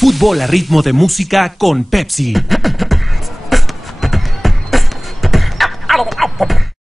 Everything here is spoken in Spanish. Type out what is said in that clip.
Fútbol a ritmo de música con Pepsi.